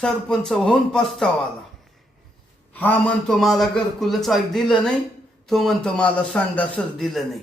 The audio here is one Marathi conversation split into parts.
सरपंच होऊन पस्तावा आला हा म्हणतो मला घरकुलच दिलं नाही तो म्हणतो मला संडासच दिलं नाही.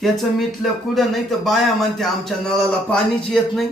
त्याचं मिटलं कुठं नाही तर बाया म्हणते आमच्या नळाला पाणीच येत नाही.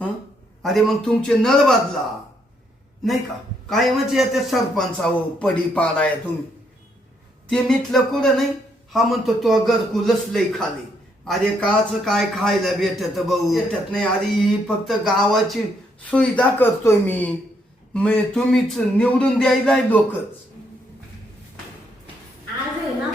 हं? अरे मग तुमचे नळ बदला. नाही का? काय म्हणजे येते सरपंचाव पडी पाडाय तुम्ही. ते मिटलं कुठं नाही हा म्हणतो तो घरकुलच लई खाली. अरे काच काय खायला भेटत भाऊ भेटत नाही अरे ही फक्त गावाची सुविधा करतोय मी. मी तुम्हीच निवडून द्यायला लोकच. आज आहे ना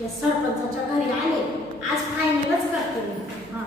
या सरपंचाच्या घरी आले. आज फायनलच करते मी. हा.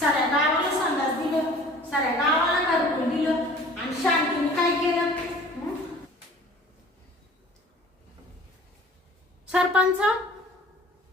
साऱ्या गावाला संडास दिलं साऱ्या गावाला घरकुल दिलं आणि शांतीने काय केलं? हं? सरपंच?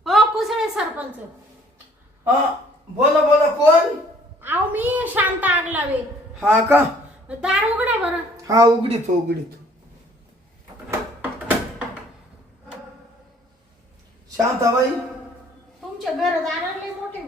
हो कुसळे सरपंच. हा बोला बोला कोण? अहो मी शांत आगलावे हा का? दार उघडा बरं. हा उघडीत उघडीत. शांताबाई? तुमचे घर दाराले मोठे.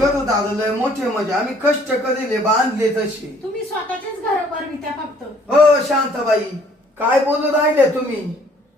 करत आलेलं आहे मोठे म्हणजे आम्ही कष्ट करेले बांधले तसे. तुम्ही स्वतःचेच घर बनवित्या फक्त. हो शांताबाई. काय बोलू राहिले तुम्ही?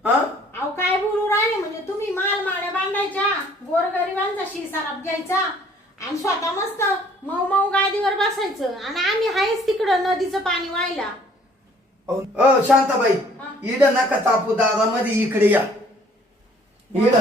हा? अहो काय बोलू राहिले म्हणजे तुम्ही माल माड्या बांधायच्या गोरगरिबांचा शिसाराप घ्यायचा आणि स्वतः मस्त मऊ मऊ गादीवर बसायचं. आणि आम्ही आहेच तिकडं नदीचं पाणी व्हायला. अ शांताबाई हा. इड नका तापू दारामध्ये इकडे या. इड.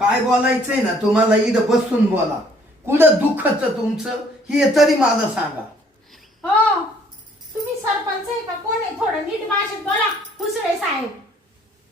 काय बोलायचंय ना तुम्हाला इड बसून बोला. कुठं दुःखच तुमचं हे तरी मला सांगा. हो. तुम्ही सरपंच आहे का? कोण आहे? थोडं नीट भाषेत बोला. कुसळे साहेब.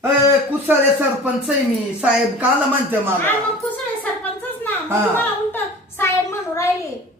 कुसाळे सरपंच आहे मी. साहेब काल म्हणते हा मला मग कुसळे सरपंचच ना. मग हा. तुम्हाला उलट साहेब म्हणून राहिले.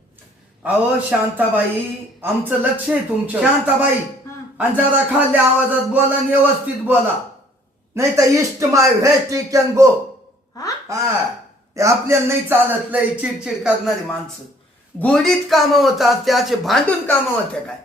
अहो शांताबाई आमचं लक्ष आहे तुमचं. शांताबाई हा. आणि जरा खाल्ल्या आवाजात बोला आणि व्यवस्थित बोला. नाही तर इष्ट माय व्हे कॅन गो. हा? हा. ते आपल्याला नाही चालत लय चिडचिड करणारी माणसं. गोडीत कामं होतात त्याचे भांडून कामं होत्या काय?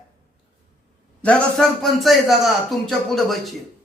जरा सरपंच आहे जरा तुमच्यापुढे बसशील.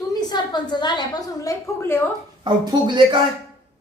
तुम्ही सरपंच झाल्यापासून लय फुगले हो. अहो फुगले काय?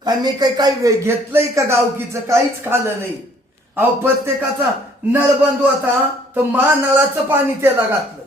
काय मी काही काही वेळ घेतलंय का गावकीचं? काहीच खाल्लं नाही. अहो प्रत्येकाचा नळ बंद होता तर मा नळाचं पाणी त्याला घातलं.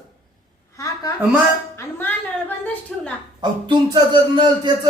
हा का? मग आणि मानळ बंदच ठेवला. अहो तुमचा जर नळ त्याच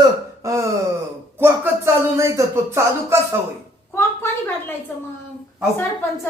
क्वाकच चालू नाही तर तो चालू कसा होईल? कोप कोणी बदलायचं मग? अहो. सरपंच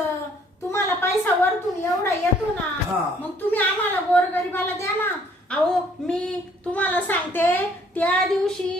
तुम्हाला पैसा वरतून एवढा येतो ना. मग तुम्ही आम्हाला गोरगरिबाला द्या ना. अहो मी तुम्हाला सांगते त्या दिवशी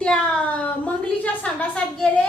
त्या मंगलीच्या संडासात गेले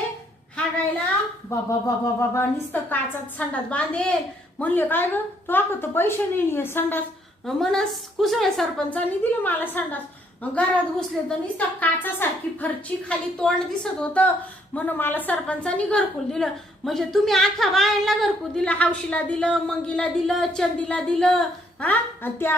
हागायला बाबा बाबा बाबा नुसतं काचात संडास बांधेल. म्हणले काय ग? तो आपण तर पैसे नाही आहे संडास. मनस कुसळे सरपंचांनी दिलं मला संडास. घरात घुसले तर नुसतं काचासारखी फरची खाली तोंड दिसत होतं. म्हणून मला सरपंचांनी घरकुल दिलं. म्हणजे तुम्ही आख्या बायांना घरकुल दिलं हावशीला दिलं मंगीला दिलं चंदीला दिलं. हा? आणि त्या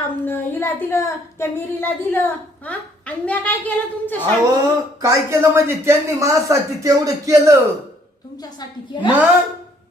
हिला दिलं त्या मिरीला दिलं. हा? आणि मी काय केलं तुमच्यासाठी? अहो काय केलं म्हणजे त्यांनी माझ्यासाठी तेवढं केलं. तुमच्यासाठी केलं? मग?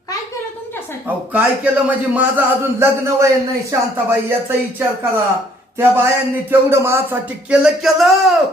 काय केलं तुमच्यासाठी? अहो काय केलं म्हणजे माझं अजून लग्न वय नाही शांताबाई याचा विचार करा. त्या बायांनी तेवढं माझ्यासाठी केलं केलं.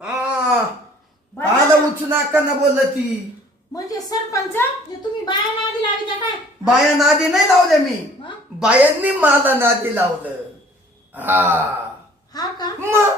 आ, आलं उच नाकांना बोललं ती. म्हणजे सरपंच म्हणजे तुम्ही बाया नादी लावायच्या काय? बाया नादी नाही लावल्या मी? बायांनी मला नादी लावलं. हा. हा का? मग?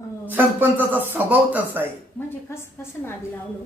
अं, सरपंचाचा स्वभाव तसा आहे. म्हणजे कस कसं नादी लावलं?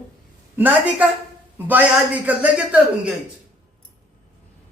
नादी काय? बाय आली का लगेच धरून घ्यायची.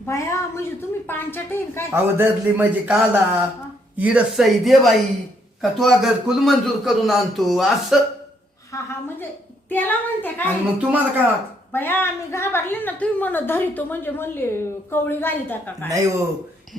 बाया म्हणजे तुम्ही पानचट येईल काय? अवधरली म्हणजे काला. इड सई दे बाई का तो घरकुल मंजूर करून आणतो असं? हा हा म्हणजे त्याला म्हणते काय? मग तुम्हाला काय वाटतं? बया आम्ही घाबरले ना तुम्ही म्हणत धरितो म्हणजे म्हणले कवळी घाली का काय? नाही हो.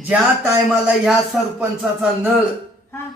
ज्या टायमाला ह्या सरपंचाचा नळ हा.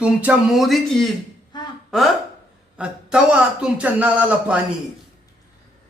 तुमच्या मोरीत येईल हा. हं? तवा तुमच्या नळाला पाणी येईल.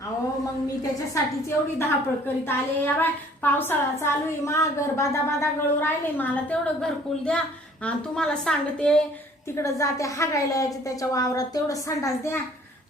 अहो मग मी त्याच्यासाठीच एवढी धावपळ करीत आले. या बाय पावसाळा चालू आहे मा घर बादा बादा गळू राहिले. मला तेवढं घरकुल द्या. आणि तुम्हाला सांगते तिकडं जाते हागायला यायचे त्याच्या वावरात तेवढं संडास द्या.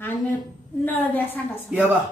आणि नळ द्या या बा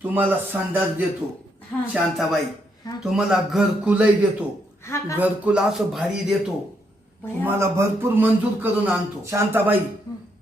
तुम्हाला संडास देतो हा. शांताबाई हा. तुम्हाला घरकुलही देतो हा का? घरकुल असं भारी देतो. तुम्हाला भरपूर मंजूर करून आणतो शांताबाई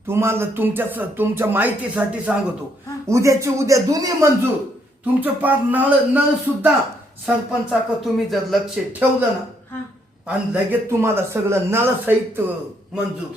तुम्हाला तुमच्या तुमच्या माहितीसाठी सांगतो हा. उद्याची उद्या दोन्ही मंजूर तुमचं पार नळ नळ सुद्धा सरपंचाक तुम्ही जर लक्ष ठेवलं ना हा आणि लगेच तुम्हाला सगळं नळ सहित मंजूर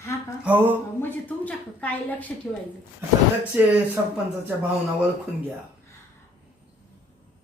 हा का हो. म्हणजे तुमच्या काय लक्ष ठेवायचं? आता लक्ष सरपंचाच्या भावना ओळखून घ्या.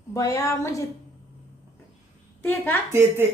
बया म्हणजे ते का? ते ते.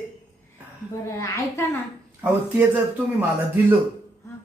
बरं ऐका ना. अहो ते जर तुम्ही मला दिलं हा.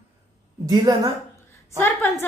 दिलं ना सरपंच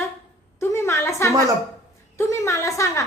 तुम्ही मला सांगा. तुम्हाला- तुम्ही मला सांगा.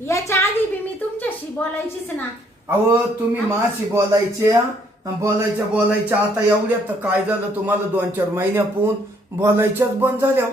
याच्या आधी बी मी तुमच्याशी बोलायचीच ना. अहो तुम्ही माशी बोलायच्या बोलायच्या बोलायच्या आता एवढ्यात तर काय झालं तुम्हाला दोन चार महिन्यापून? बोलायच्याच बंद झाल्या.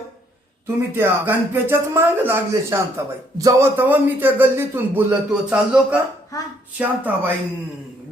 तुम्ही त्या गणप्याच्याच माग लागले शांताबाई जेव्हा तेव्हा मी त्या गल्लीतून बोलतो चाललो का हा शांताबाई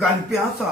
गणप्या असा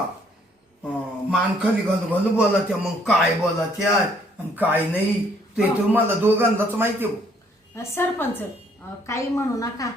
अं, मान खाली घालू घालू बोला त्या मग काय बोला त्या आणि काय नाही ते हो. तुम्हाला दोघांनाच माहिती हो. सरपंच अं, काही म्हणू नका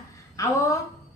अहो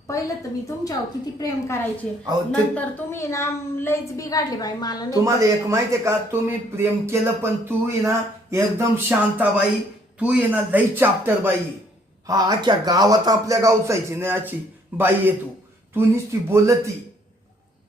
पहिलं तर मी तुमच्यावर किती प्रेम करायचे? अहो, ते- नंतर तुम्ही ना लयच बिघाडले बाई मला नाही तुम्हाला एक माहितीये का? तुम्ही प्रेम केलं पण तू आहे ना एकदम शांताबाई. तू आहे ना लई चाप्टर बाई. आहे. हा अख्ख्या गावात आपल्या गावचायची नाही अशी बाई आहे तू. तू नुसती बोलती.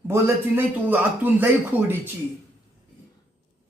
बोलती नाही तू आतून लई खोडीची.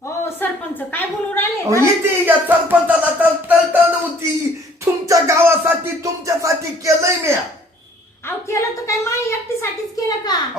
हो सरपंच काय बोलू अहो, राहिले येते या सरपंचाला तळतळ होती.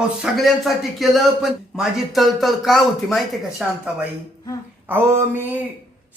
अहो सगळ्यांसाठी केलं पण माझी तळतळ का होती माहितीये का शांताबाई? हा. अहो मी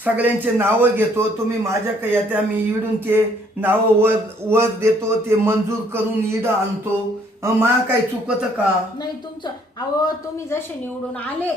सगळ्यांचे नावं घेतो तुम्ही माझ्याकडे येत्या? मी इडून ते नावं वर वर देतो ते मंजूर करून इड आणतो. अं, मा काय चुकत का? नाही तुमचं अहो तुम्ही जसे निवडून आले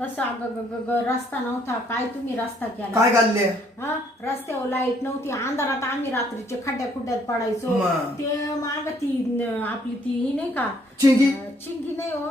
तसा ग ग ग ग रस्ता नव्हता. काय तुम्ही रस्ता केला? काय घालले? हा? रस्त्यावर लाइट नव्हती. अंधारात आम्ही रात्रीचे खड्ड्या खुड्ड्यात पडायचो. मग. ते माग ती न- आपली ती ही नाही का? चिंगी? अं, चिंगी नाही हो.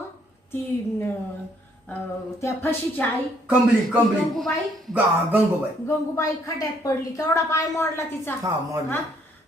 ती न- अं, त्या फशीची आई. कंबली कंबली. गंगूबाई. गा- गंगूबाई. गंगूबाई खड्ड्यात पडली. केवढा पाय मोडला तिचा. हा, मोडला. हा?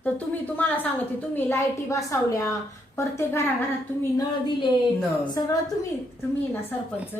तर तुम्ही तुम्हाला सांगते तुम्ही लाईटी बसवल्या. प्रत्येक घराघरात तुम्ही नळ दिले. नळ. सगळं तुम्ही तुम्ही ना सरपंच.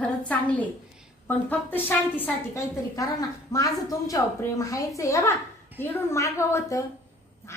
खरंच चांगले. पण फक्त शांतीसाठी काहीतरी करा ना. माझं तुमच्यावर प्रेम आहेच आहे. या बा इडून मागं होतं.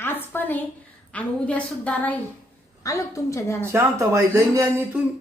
आज पण आहे आणि उद्या सुद्धा राहील. आलं का तुमच्या ध्यानात? शांताबाई लई आणि तुम्ही.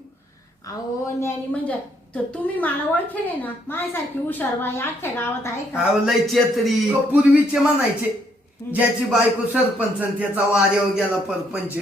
अहो ज्ञानी म्हणजे तर तुम्ही मला ओळखेले ना? माझ्यासारखी हुशार बाई अख्ख्या गावात आहे का? अहो, लई चेतरी पूर्वीचे म्हणायचे ज्याची बायको सरपंच आणि त्याचा वाऱ्यावर गेला परपंच.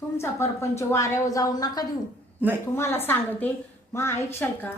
तुमचा परपंच वाऱ्यावर जाऊन नका देऊ. नाही. तुम्हाला सांगते मग ऐकशाल का?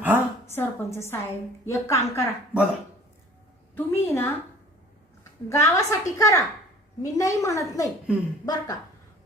सरपंच साहेब एक काम करा. बोला. तुम्ही ना गावासाठी करा. मी नाही म्हणत नाही हम्म. बर का?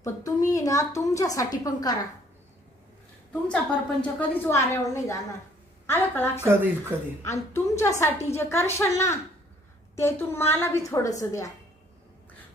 पण तुम्ही ना तुमच्यासाठी पण करा. तुमचा परपंच कधीच वाऱ्यावर नाही जाणार. आलं का लक्षात? कधी कधी आणि तुमच्यासाठी जे करशाल ना त्यातून मला बी थोडस द्या.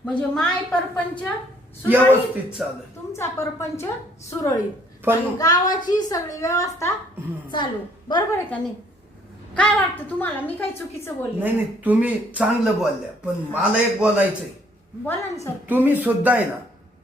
म्हणजे माय परपंच सुरळीत व्यवस्थित चालेल. तुमचा परपंच सुरळीत. पण- आणि गावाची सगळी व्यवस्था चालू. बरोबर आहे का नाही? काय वाटतं तुम्हाला? मी काही चुकीचं बोलले. नाही नाही तुम्ही चांगलं बोलल्या पण मला एक बोलायचंय. बोला ना सर. तुम्ही सुद्धा आहे ना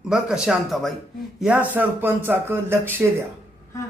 बर का शांताबाई या सरपंचाक लक्ष द्या. हा.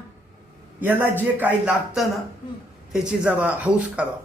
याला जे काही लागतं ना. त्याची जरा हौस करा.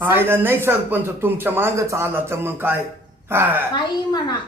आईला नाही सरपंच तुमच्या मागच आला तर मग काय? हा. काही म्हणा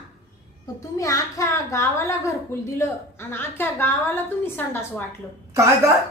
तुम्ही अख्ख्या गावाला घरकुल दिलं आणि अख्ख्या गावाला तुम्ही संडास वाटलं. काय काय?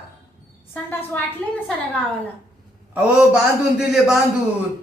संडास वाटले ना सगळ्या गावाला. अहो बांधून दिले बांधून.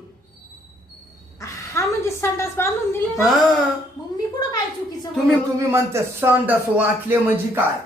हा म्हणजे संडास बांधून दिले ना? हा. मग मी कुठं काय चुकीचं तुम्ही? तुम्ही म्हणता संडास वाटले म्हणजे काय?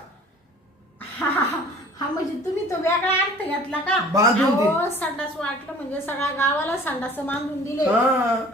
हा हा, म्हणजे तुम्ही तो वेगळा अर्थ घेतला का? बांधून दिले. अहो, संडास वाटलं म्हणजे सगळ्या गावाला संडास बांधून दिले. हा.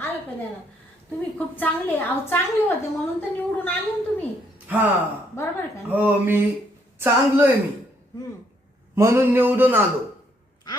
आलं का त्याला तुम्ही खूप चांगले अहो चांगले होते म्हणून तर निवडून आले ना तुम्ही. हा. बरोबर का हो मी चांगलोय मी. हम्म. म्हणून निवडून आलो.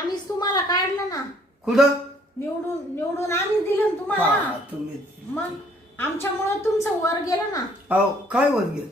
आम्हीच तुम्हाला काढलं ना. कुठं? निवडून निवडून आम्ही दिलं ना हा तुम्हाला तुम्ही मग आमच्यामुळं तुमचं वर गेलं ना. अहो काय वर गेल?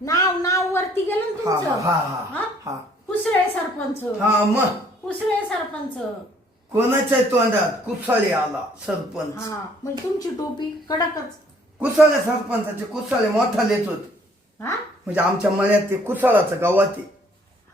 नाव नाव वरती गेलं ना हा, तुमचं. हा, हा, हा? हा. कुसळे सरपंच. हा मग. कुसळे सरपंच. कोणाच्या तोंडात कुसाळे आला सरपंच. हा म्हणजे तुमची टोपी कडकच. कुसाळे सरपंचाचे कुसाळे मोठा लेत होते. हा? म्हणजे आमच्या मळ्यात ते कुसाळाचं गावात आहे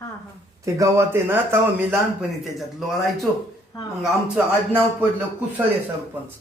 हा हा. ते गावात आहे ना तेव्हा मी लहानपणी त्याच्यात लोळायचो. हा. मग आमचं आडनाव पडलं कुसाळे सरपंच.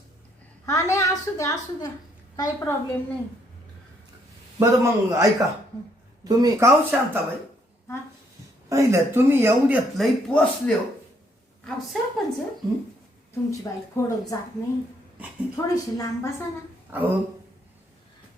हा नाही असू द्या असू द्या. काही प्रॉब्लेम नाही. बरं मग ऐका. तुम्ही काव शांताबाई? हा? ऐकलं तुम्ही एवढ्यात लई पोचले हो. अहो सरपंच हं? तुमची बाई खोडत जात नाही. थोडीशी लांब बसा ना. अहो.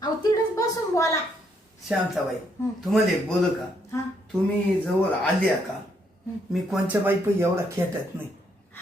अहो तिथंच बसून बोला. शांताबाई हं. तुम्हाला एक बोलू का? हा. तुम्ही जवळ आल्या का? हं. मी कोणच्या बाई पण एवढा खेटत नाही.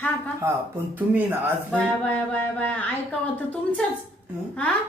हा का? हा पण तुम्ही ना आज लई- बाया बाया बाया बाया ऐकावं तर तुमचंच. हं? हा?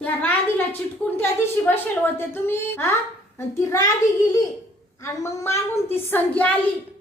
त्या राधीला चिटकून त्या दिवशी बसेल होते तुम्ही हा? आणि ती राधी गेली आणि मग मागून ती संगी आली.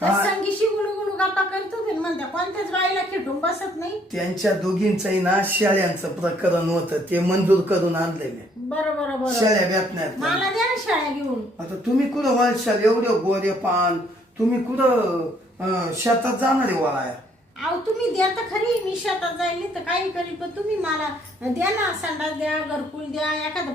हा. संगीशी गुणू गुणू गप्पा करत म्हणत्या कोणत्याच बाईला खेटून बसत नाही. त्यांच्या दोघींचंही ना शाळ्यांचं प्रकरण होतं ते मंजूर करून आणले मी बरं बरं बरं शाळ्या भेटण्यात. मला द्या ना शाळा घेऊन. आता तुम्ही कुठं वालशाल एवढं गोरे पान. तुम्ही कुठं अं, शेतात जाणार आहे वळाया? अहो तुम्ही द्या तर खरी. मी शेतात जाईल तर काही करील पण तुम्ही मला द्या ना संडास द्या घरकुल द्या एखादं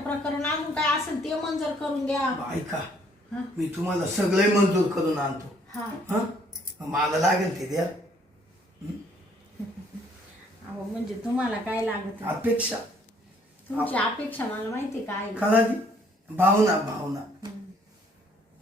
प्रकरण अजून काय असेल ते मंजूर करून द्या. ऐका हा. मी तुम्हाला सगळे मंजूर करून आणतो. हा. हा? मला लागेल ते द्या. अहो म्हणजे तुम्हाला काय लागत? अपेक्षा. तुमची अपेक्षा मला माहिती काय कळाली भावना भावना.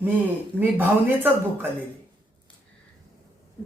मी मी भावनेचाच भोकालेली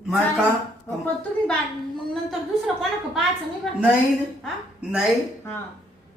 मग का? पण तुम्ही बा- मग नंतर दुसरं कोणाक पाहायचं नाही बरं. नाही. हा? नाही. हा.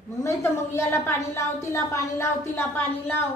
मग नाही तर मग याला पाणी लाव तिला पाणी लाव तिला पाणी लाव.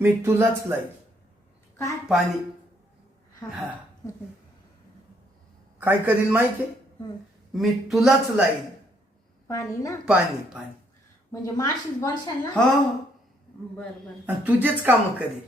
मी तुलाच लाई काय? पाणी. हा. काय करील माहितीये हं. मी तुलाच लाईल पाणी ना? पाणी पाणी. म्हणजे माशीच बोलशाल ना? हो. बर बर. आणि तुझेच काम करेल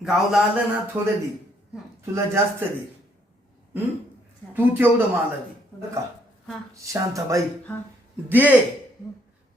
गावला आलं ना थोडं दे. तुला जास्त दे? तू तेवढं मला दे. बरं. का? शांताबाई हा. दे.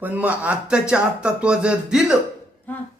पण मग आत्ताच्या आत्ता तो जर दिलं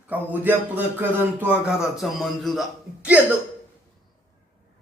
का उद्या प्रकरण तो घराचं मंजुरा केलं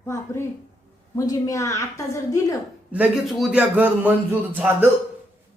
बापरे. म्हणजे मी आता जर दिलं. लगेच उद्या घर मंजूर झालं.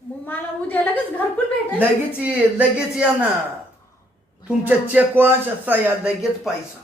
मग मला उद्या लगेच घरकुल भेटेल. लगेच ये लगेच या ना. तुमच्या चेकवाश असा लगेच पैसा.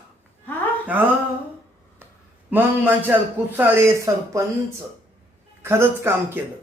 हा? हा. मग म्हणशाल कुसाळे सरपंच खरंच काम केलं.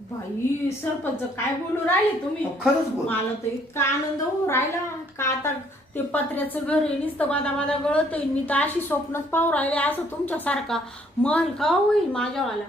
बाई सरपंच काय बोलू राहिले तुम्ही? खरंच बोल. मला तर इतका आनंद होऊ राहिला. का आता ते पत्र्याचं घर आहे नुसतं बादा बादा गळत मी तर अशी स्वप्नच पाहू राहिले असं तुमच्यासारखा. मन का होईल माझ्यावाला?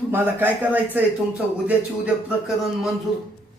तुम्हाला काय करायचंय? तुमचं उद्याची उद्या प्रकरण मंजूर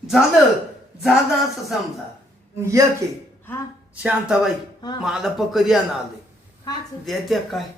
झालं. झालं असं समजा. एक आहे. हा. शांताबाई हा. मला पकड या ना आले. हाच. देत्या काय?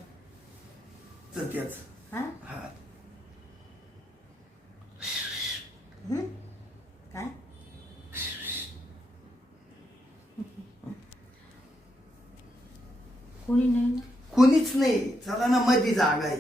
तर त्याच. हा? हा. हं? काय कोणी नाही ना. कोणीच नाही. चला ना मध्ये जागा आहे.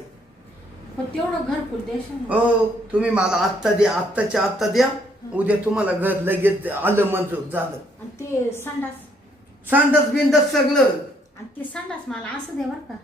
पण तेवढं घरकुल देशाल ना हो तुम्ही मला आत्ता द्या आत्ताच्या आत्ता द्या. उद्या तुम्हाला घर लगेच आलं मंजूर झालं. आणि ते संडास. सांडस बिंडस सगळं. आणि ते संडास मला असं दे बरं का.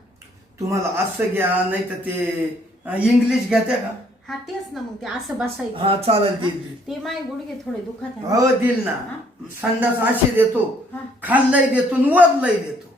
तुम्हाला असं घ्या नाही तर ते अं, इंग्लिश घेत्या का? हा तेच ना मग ते असं बसायचं. हा चालेल ते माय गुडघे थोडे दुखत आहे हो देईल ना. संडास अशी देतो. हा. खाल्लंही देतो आणि वरलंही देतो.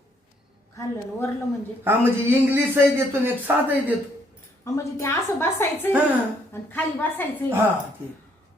खाल्लं वरलं म्हणजे? हा म्हणजे इंग्लिशही देतो आणि एक साधंही देतो. हा, म्हणजे ते असं बसायचंय. हा. आणि खाली बसायचंय. हा ते.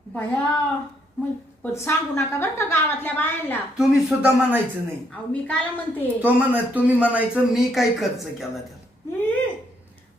बया मग पण सांगू नका बरं का गावातल्या बायांना तुम्ही सुद्धा म्हणायचं नाही. अहो मी काला म्हणते? तो म्हणा तुम्ही म्हणायचं मी काही खर्च केला त्याला. हम्म.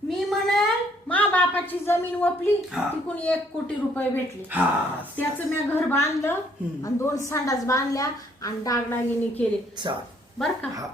मी म्हणाल मा बापाची जमीन वपली हा. तिकून एक कोटी रुपये भेटले. हा. त्याचं मी घर बांधलं. आणि दोन संडास बांधल्या आणि डागडागिनी केले. चाल. बर का? हा.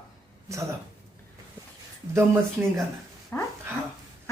चला. दमच निघा ना हा? हा.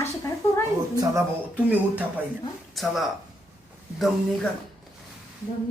असे काय करू राहिले हो तुम्ही? चला भाऊ तुम्ही उठा पाहिजे? चला. दम निघा ना. दम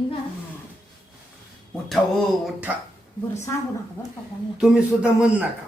उठा हो उठा. बरं सांगू नका बरं का कोणी. तुम्ही सुद्धा म्हण नका.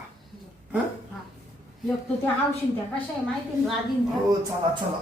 हा? हा. एक तर त्या कशा आहे माहिती ना त्या. हो चला चला.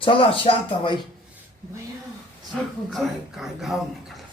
चला शांताबाई काय काय घाव निघाला.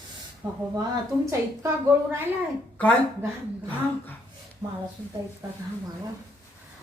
अहो बा तुमचा इतका गळू राहिलाय. काय? घाम घाम. मला सुद्धा इतका घाम आला.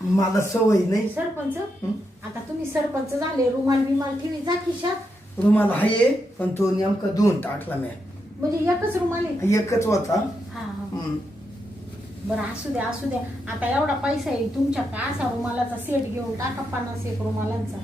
मला सवय नाही. सरपंच हं? आता तुम्ही सरपंच झाले रुमाल बिमाल ठेवी जा खिशात. रुमाल आहे पण तो नेमका धुवून टाकला मी. म्हणजे एकच रुमाल आहे? एकच होता. हा हा. बरं असू द्या असू द्या. आता एवढा पैसा आहे तुमच्या का असा रुमालाचा सेट घेऊन टाका पन्नास एक रुमालांचा?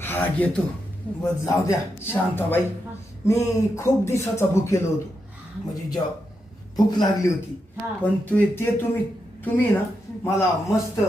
हा घेतो. बर जाऊ द्या. शांताबाई हा. मी खूप दिवसाचा भुकेलो होतो. म्हणजे जेव्हा भूक लागली होती. हा. पण तू ते तुम्ही तुम्ही ना मला मस्त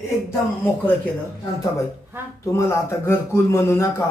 एकदम मोकळं केलं शांताबाई. हा. तुम्हाला आता घरकुल म्हणू नका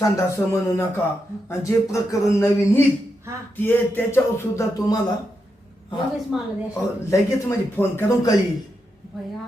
संडास म्हणू नका. आणि जे प्रकरण नवीन येईल हा. ते त्याच्यावर सुद्धा तुम्हाला हा, लगेच मला द्या. अ, लगेच म्हणजे फोन करून कळील. भया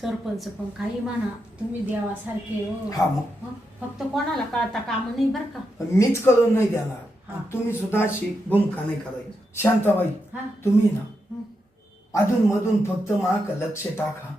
सरपंच पण काही म्हणा तुम्ही देवासारखे हो. हा मग. हं? फक्त कोणाला कळता काम नाही बर का? मीच करून नाही देणार. आणि तुम्ही सुद्धा अशी भूमिका नाही करायची. शांताबाई हा. तुम्ही ना. अधून मधून फक्त माक लक्ष टाका.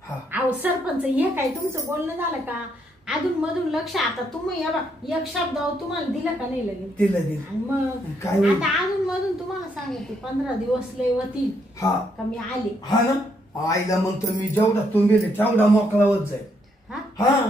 हा. अहो सरपंच हे काय तुमचं बोलणं झालं का? अधून मधून लक्ष आता तुम्ही या बा एक शब्द अहो तुम्हाला दिलं का नाही लगेच? दिलं दिलं. आणि मग काय होईल? आता अजून मधून तुम्हाला सांगते पंधरा दिवस लय होतील हा. का मी आले. हा ना? आईला तर मी जेवढा तुम्ही तेवढा मोकळावत जाईल. हा? हा.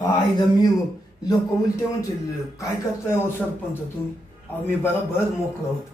हा आईला मी लोक उलटे म्हणतील काय करताय हो सरपंच तुम्ही? अहो मी बरोबर मोकळा होतो.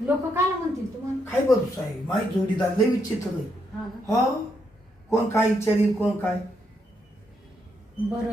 लोक काय म्हणतील तुम्हाला? काय भरोसा आहे माझी जोडीदार लय विचित्र आहे. हा ना? हा? कोण काय विचारील कोण काय? बर.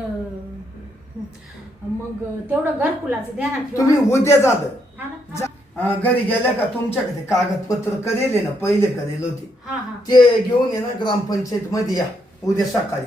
मग तेवढं घरकुलाचं ध्यानात ठेवा तुम्ही उद्या झालं हा ना? अं, घरी गेल्या का तुमच्याकडे कागदपत्र करेल आहे ना? पहिले करेल होते. हा हा. ते घेऊन ये ना ग्रामपंचायत मध्ये या. उद्या सकाळी.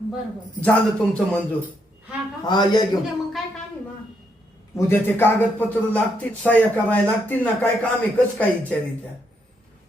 बर बर. झालं तुमचं मंजूर. हा का? हा या घेऊन. उद्या मग काय काम आहे मग? उद्या ते कागदपत्र लागतील सह्या करायला लागतील ना काय काम आहे कस काय विचारी त्या?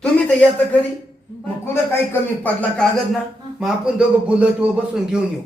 तुम्ही तर येतं खरी. मग कुठं काही कमी पडला कागद ना मग आपण दोघं बुलेट वर बसून घेऊन येऊ.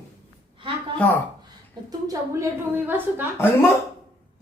हा हा. का तुमच्या बुलेट मी बसू का? आणि मग?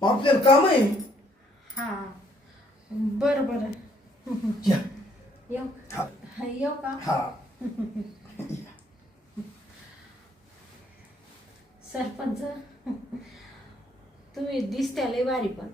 मग आपल्याला काम आहे. हा. बर बर. या. येऊ. हा हा, येऊ का? हा. सरपंच. तुम्ही दिसत्या लय भारी पण.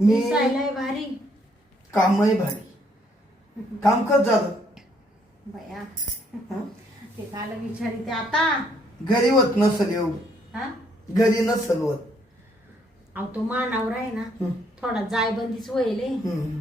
मी दिसायलाय भारी. कामही भारी. काम कर झालं? बया? ते काल विचारी ते आता. घरी होत नसल एवढं. हा? घरी नसल होत. अहो तो मानावर आहे ना. थोडा जायबंदीच होईल हे. हम्म.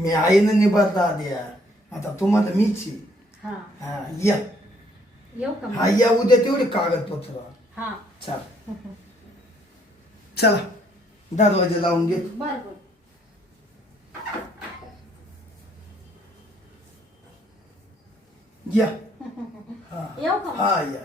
मी आहे ना निभारता आधी आता तुम्हाला मीच आहे. हा. हा या. येऊ का हा? या उद्या तेवढी कागदपत्र हा चल चला दरवाजा लावून घे बर बर या हा येऊ का मग? हा या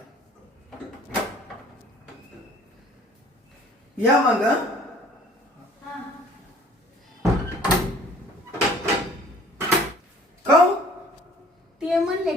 या मग? हा. का हो? ते म्हणले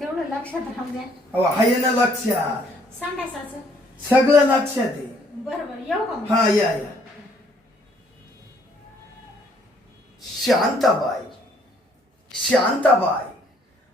तेवढं लक्षात राहू द्या. अहो आहे ना लक्षात. सांगायचं सगळं लक्षात आहे. बर बर येऊ का मग? हा या या. शांताबाई शांताबाई.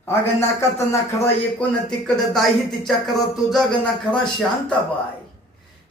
अगं नाका तर नखरा एकूण तिकडं दाही तिच्या करा तुझा ग नखरा शांताबाई.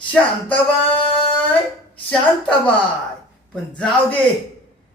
शांताबाई शांताबाई. पण जाऊ दे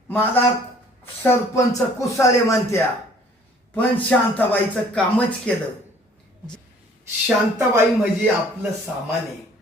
मला सरपंच कुसाळे म्हणत्या. पण शांताबाईचं कामच केलं. शांताबाई म्हणजे आपलं सामान आहे.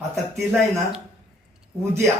आता तिला आहे ना उद्या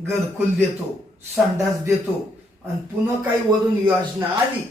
घरकुल देतो संडास देतो आणि पुन्हा काही वरून योजना आली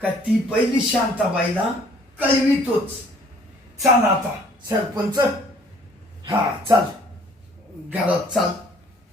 का ती पहिली शांताबाईला कळवितोच. चाल आता सरपंच. हा चाल. घरात चाल.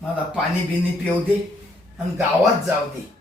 मला पाणी बिणी पिऊ दे आणि गावात जाऊ दे.